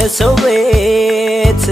የሰው ቤት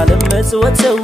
አለመጽወተው።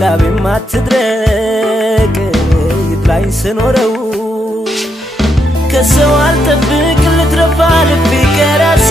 ላቤም አትድረቅ ይጥላኝ ስኖረው። ከሰው አልጠብቅ ልትረፋ ልቤ ከራሴ።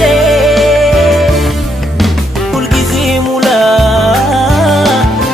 ሁልጊዜ ሙላ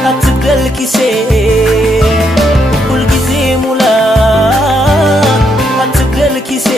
አትግደል ኪሴ። ሁልጊዜ ሙላ አትግደል ኪሴ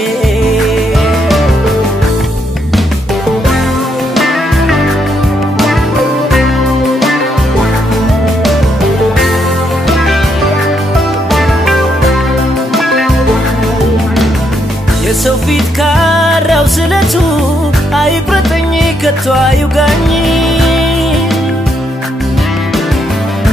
ከቶ አይውጋኝ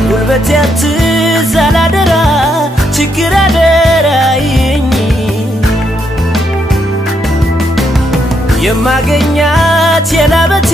ጉልበቴ አትዛል አደራ ችግር አደራይኝ የማገኛት የላበቴ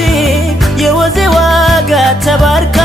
የወዜ ዋጋ ተባርካ።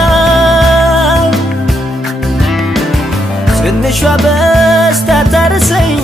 ትንሿ በስታ ታርሰኝ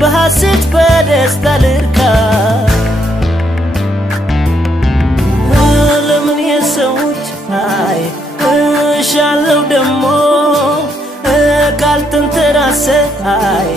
በሐሴት በደስታ ልርካ ካልተንተራሰ አይ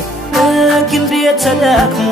ክንድ የተዳክሞ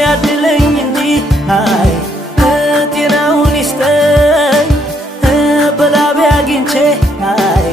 ያድለኝ እንጂ አይ ጤናውን ይስጠኝ በላቤ አግኝቼ አይ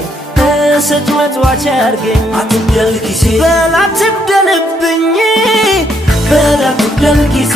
ሰጭ መጥዋች ያርገኝ አትግደል ኪሴ በል አትግደልብኝ በል አትግደል ጊዜ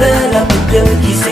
በል አትግደል ኪሴ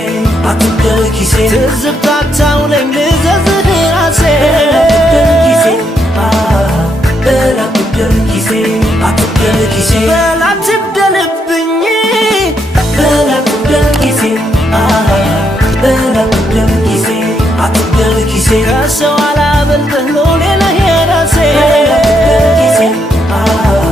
አትግደል ኪሴ ትዝብት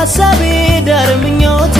የሐሳቤ ዳር ምኞቴ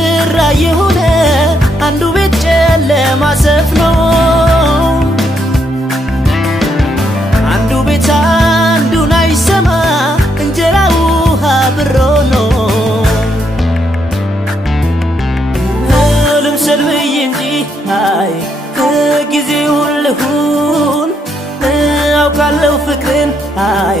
አይ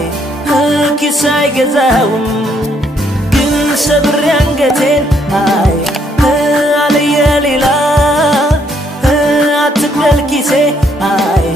ኪስ አይገዛውም ግን ሰብሬ አንገቴን አይ አለየ ሌላ አትግደል ኪሴ አይ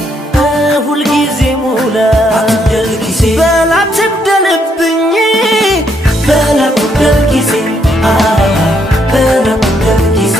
ሁልጊዜ ሙላ አትግደል ኪሴ በል አትግደልብኝ በል አትግደል ኪሴ በል አትግደል ኪሴ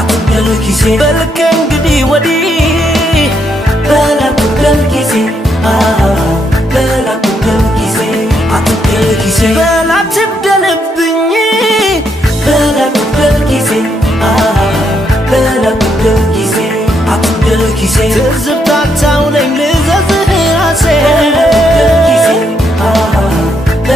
አትግደል ኪሴ በል ከእንግዲህ ወዲህ በል አትግደል ኪሴ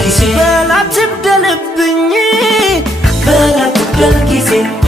ኪሴ አትግደል ኪሴ በል